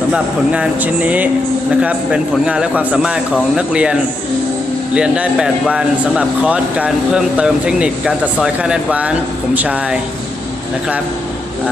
สำหรับผลงานชิ้นนี้นะครับ เป็นผลงานและความสามารถของนักเรียนเรียนได้ 8 วันสำหรับคอร์สการเพิ่มเติมเทคนิคการตัดซอยขั้นแอดวานซ์ผมชายนะครับอ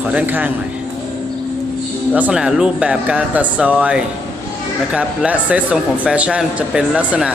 ขอด้านข้างหน่อยลักษณะรูปแบบการตัดซอยนะครับและเซตทรงผมแฟชั่นจะเป็นลักษณะ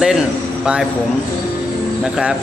เล่นปลายผมนะครับ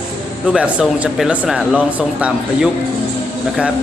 รูปแบบทรงจะเป็นลักษณะรองทรงต่ำประยุกต์นะครับ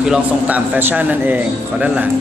คือรองทรงต่ำแฟชั่นนั่นเอง ขอด้านหลัง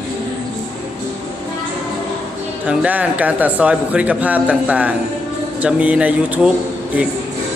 ทางด้านการตัดซอยบุคลิกภาพต่างๆ จะมีใน YouTube อีก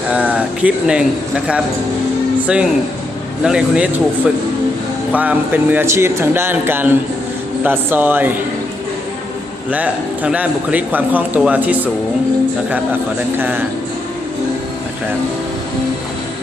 อคลิปหนึ่งนะครับ ซึ่งนักเรียนคนนี้ถูกฝึกความเป็นมืออาชีพทางด้านการตัดซอย และทางด้านบุคลิกความคล่องตัวที่สูงนะครับอขอด้านข้างนะครับ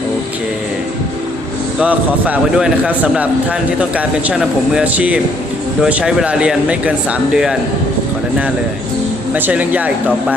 โอเค ก็ขอฝากไว้ด้วยนะครับสำหรับท่านที่ต้องการเป็นช่างทำผมมืออาชีพ โดยใช้เวลาเรียนไม่เกิน 3 เดือน ขอด้านหน้าเลย ไม่ใช่เรื่องยากอีกต่อไป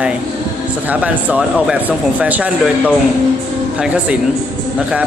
สถาบันสอนออกแบบทรงผมแฟชั่นโดยตรงพันคศิลป์นะครับ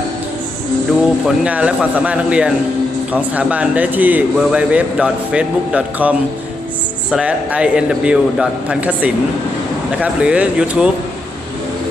ดูผลงานและความสามารถนักเรียนของสถาบันได้ที่ www.facebook.com inw พันคศิลป์นะครับ หรือ YouTube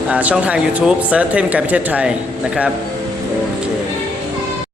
อช่องทาง YouTube เซิร์ชเทมการประเทศไทยนะครับ โอเค